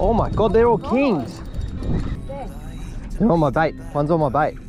Oh my god, they're all kings. They're on my bait. One's on my bait.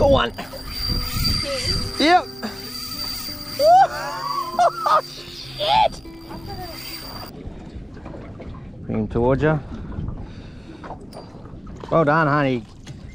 Go on. Yep. oh, Shit. Bring him towards you. Well done, honey.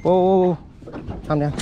Whoa, whoa, whoa. Calm down.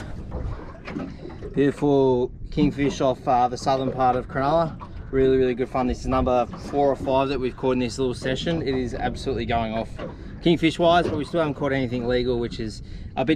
Beautiful kingfish off uh, the southern part of Cronulla. Really, really good fun. This is number four or five that we've caught in this little session. It is absolutely going off kingfish wise, but we still haven't caught anything legal, which is a bit